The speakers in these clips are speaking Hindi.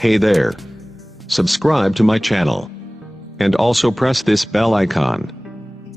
Hey there. Subscribe to my channel. And also press this bell icon.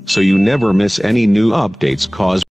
So you never miss any new updates cause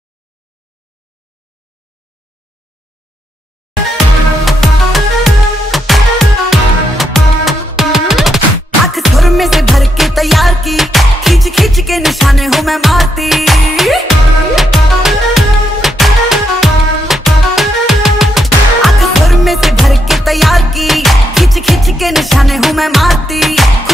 आंख सुर में से भर के तैयार की खींच खींच के निशाने हूँ मैं मारती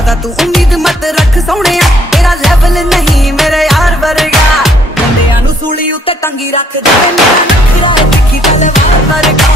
ਜ਼ਿਆਦਾ ਤੂੰ ਉਮੀਦ ਮਤ ਰੱਖ ਸੋਹਣਿਆ। ਤੇਰਾ ਲੈਵਲ ਨਹੀਂ ਮੇਰੇ ਯਾਰ ਵਰਗਾ। ਬੰਦਿਆਂ ਨੂੰ ਸੂਲੀ ਉੱਤੇ ਟੰਗੀ ਰੱਖ ਦੇ ਮੇਰਾ ਨਖਰਾ। ਤਿੱਖੀ ਤਲਵਾਰ ਵਰਗਾ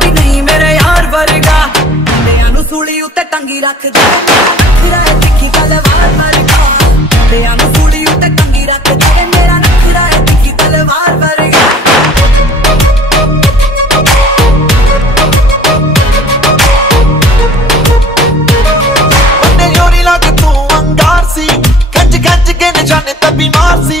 ਵਰਗੇ ਨਿਸ਼ਾਨੇ ਤਾਂ ਬਿਮਾਰ ਸੀ।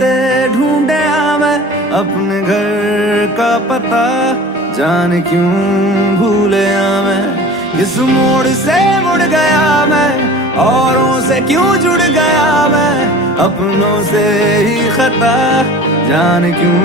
रास्ते ढूंढे आ मैं, अपने घर का पता जाने क्यों भूले आ मैं। इस मोड़ से मुड़ गया मैं, औरों से क्यों जुड़ गया मैं। अपनों से ही खता जान क्यों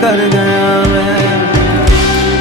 कर गया मैं।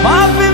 माफ़ी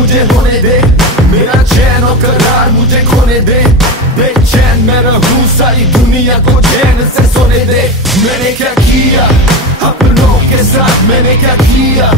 मुझे होने दे। मेरा चैन और करार मुझे खोने दे। बेचैन मैं रहूँ सारी दुनिया को चैन से सोने दे। मैंने क्या किया? अपनों के साथ मैंने क्या किया?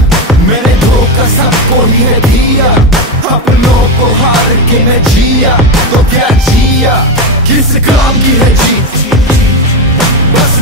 मैंने धोखा सबको ही है दिया। अपनों को हार के मैं जिया। तो क्या जिया? किस काम की है जीत बस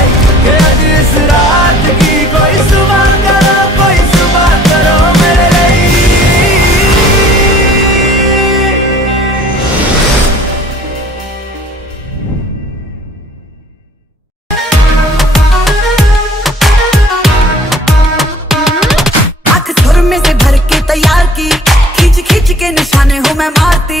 खींच खींच के निशाने हूँ मैं मारती।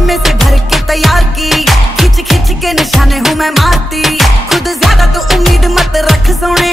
में से भर के तैयार की, खींच खींच के निशाने हूँ मैं मारती। खुद ज़्यादा तो उम्मीद मत रख सोने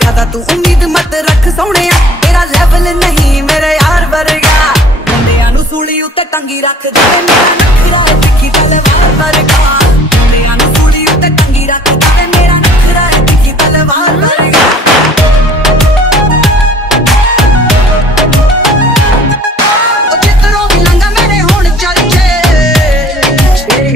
ज़्यादा तू उम्मीद मत रख सोने तेरा लेवल नहीं मेरे यार वर्गा। बंदिया सूली उत्ते टंगी रख दे, मेरा नखरा दिखी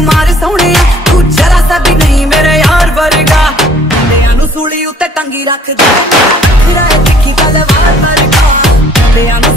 ਮਾਰੇ ਮਾਰ ਤੂੰ ਜਰਾ ਸਾ ਵੀ ਨਹੀਂ ਮੇਰੇ ਯਾਰ ਵਰਗਾ। ਕੰਡਿਆਂ ਨੂੰ ਸੂਲੀ ਉੱਤੇ ਟੰਗੀ ਰੱਖਦਾ ਅੱਖਰਾਂ ਦੇਖੀ ਕਲਵਾਰ ਵਰਗਾ ਕੰਡਿਆਂ ਨੂੰ